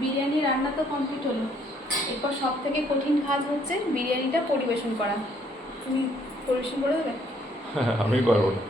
বিরিয়ানি রান্না তো কমপ্লিট হলো। এরপর সব থেকে কঠিন কাজ হচ্ছে বিরিয়ানিটা পরিবেশন করা। তুমি পরিবেশন করে দেবে? আমি পারব না।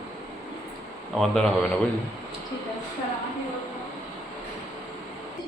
আমার দ্বারা হবে না বুঝলি? ঠিক আছে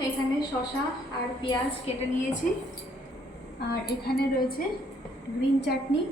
এখানে শসা আর পেঁয়াজ কেটে নিয়েছি। আর এখানে রয়েছে গ্রিন চাটনি।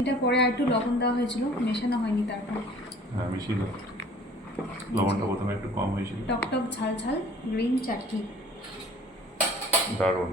এটা পরে আর একটু লবণ দেওয়া হয়েছিল মেশানো হয়নি তারপর। হ্যাঁ মিশিয়ে দাও। লবণটা প্রথমে একটু কম হয়েছিল। টক টক ঝাল ঝাল গ্রিন চাটনি। দারুণ।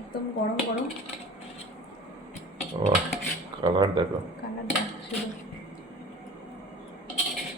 একদম গরম গরম। কালার দেখো। কালার শুধু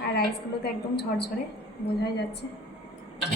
আর রাইসগুলো তো একদম ঝরঝরে বোঝাই যাচ্ছে।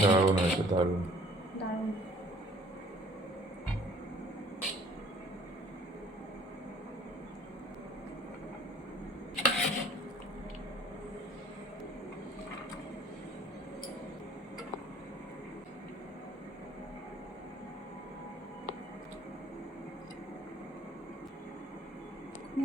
দারুণ হয়েছে দারুণ। দারুণ।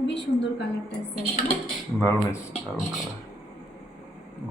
খুবই সুন্দর কালারটা এসছে? দারুণ এসছে দারুণ কালার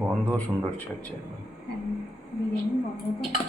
গন্ধ সুন্দর ছাড়ছে হ্যাঁ গন্ধ তো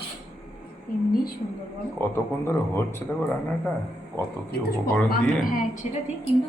এমনি সুন্দর বলো। কতক্ষণ ধরে হচ্ছে দেখো রান্নাটা? কত কি উপকরণ দিয়ে? হ্যাঁ সেটা ঠিক কিন্তু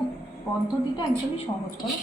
পদ্ধতিটা একদমই সহজ করো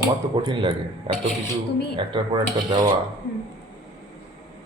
আমার তো কঠিন লাগে এত কিছু একটার পর একটা দেওয়া।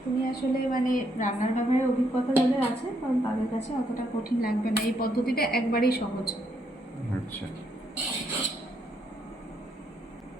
তুমি আসলে মানে রান্নার ব্যাপারে অভিজ্ঞতা যাদের আছে কারণ তাদের কাছে অতটা কঠিন লাগবে না এই পদ্ধতিটা একবারেই সহজ। আচ্ছা।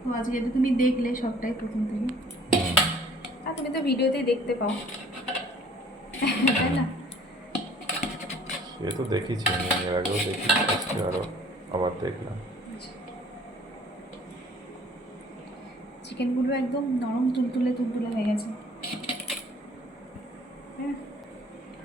তো আজকে তো তুমি দেখলে সবটাই প্রথম থেকে। আর তুমি তো ভিডিওতেই দেখতে পাও। তাই না? সে তো দেখেছি আমি এর আগেও দেখি আজকে আরও আবার দেখলাম। চিকেনগুলো একদম নরম তুলতুলে তুলতুলে হয়ে গেছে। হ্যাঁ,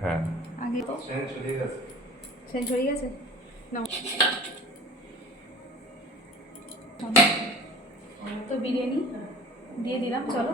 হ্যাঁ। আগে তো। সেন্ট হয়ে গেছে? নাও। তো বিরিয়ানি দিয়ে দিলাম চলো।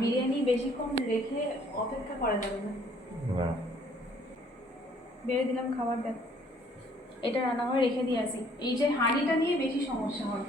বিরিয়ানি বেশিক্ষণ রেখে অপেক্ষা করা যাবে না। বেড়ে দিলাম খাবার দেখ এটা রান্না করে রেখে দিয়ে আসি। এই যে হাঁড়িটা নিয়ে বেশি সমস্যা হয়।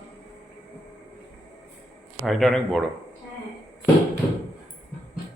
এটা অনেক বড়। হ্যাঁ।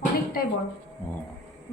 অনেকটাই বড়।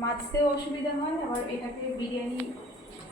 মাছতেও অসুবিধা হয় আবার এটাকে বিরিয়ানি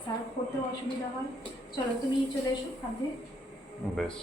সার্ভ করতেও অসুবিধা হয়। চলো তুমি চলে এসো হাতে বেশ।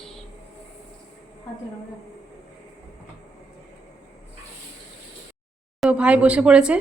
তো ভাই বসে পড়েছে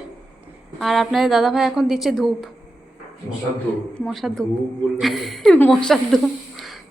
আর আপনাদের দাদা ভাই এখন দিচ্ছে ধূপ। মশার ধূপ। মশার ধূপ।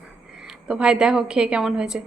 তো ভাই দেখো খেয়ে কেমন হয়েছে।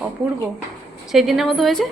অপূর্ব। সেই দিনের মতো হয়েছে?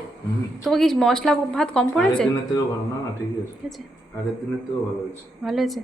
তোমার কি মশলা ভাত কম পড়েছে? দিনের থেকেও ভালো না? না ঠিকই আছে। আগের দিনের থেকেও ভালো হয়েছে। ভালো হয়েছে?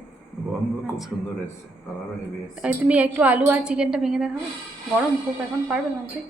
গন্ধ খুব সুন্দর এসছে কালারও হেভি এসছে। তুমি একটু আলু আর চিকেনটা ভেঙে দেখাবে গরম খুব এখন পারবে ভাঙতে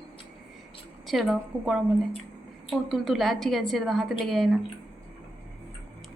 ছেড়ে দাও খুব গরম হলে। ও তুল তুলে আর ঠিক আছে ছেড়ে দাও হাতে লেগে যায় না।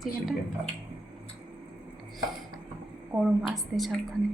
চিকেনটা? গরম আসতে সাবধানে।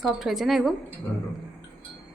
সফট হয়েছে না একদম?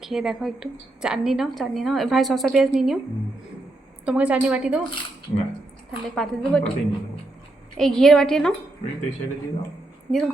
খেয়ে দেখো একটু। চাটনি নাও চাটনি নাও। ভাই শসা পেঁয়াজ নিয়ে নিও। তোমাকে চাটনি বাটি দেবো? তাহলে পাতে দেবো। এই ঘিয়ের বাটি নাও। দিয়ে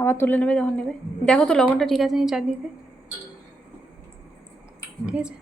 আবার তুলে নেবে যখন নেবে। দেখো তো লবণটা ঠিক আছে নি চাটনিতে ঠিক আছে?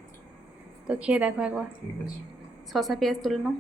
তো খেয়ে দেখো একবার। শসা পেঁয়াজ তুলে নাও।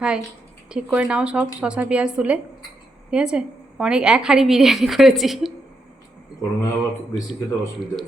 ভাই ঠিক করে নাও সব শসা পেঁয়াজ তুলে। ঠিক আছে? অনেক এক হাঁড়ি বিরিয়ানি করেছি।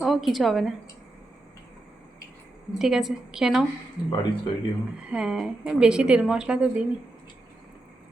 ও কিছু হবে না। ঠিক আছে খেয়ে নাও। বাড়ির তৈরি হ্যাঁ বেশি তেল মশলা তো দিইনি।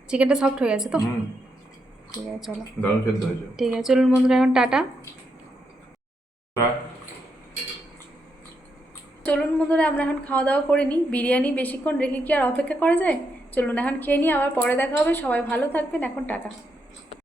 চিকেনটা সফট হয়ে গেছে তো? ঠিক আছে চলো। দারুণ সেদ্ধ হয়েছে। ঠিক আছে চলুন বন্ধুরা এখন টাটা। চলুন বন্ধুরা আমরা এখন খাওয়া দাওয়া করে নিই। বিরিয়ানি বেশিক্ষণ রেখে কি আর অপেক্ষা করা যায়? চলুন এখন খেয়ে নিই আবার পরে দেখা হবে। সবাই ভালো থাকবেন এখন টাটা।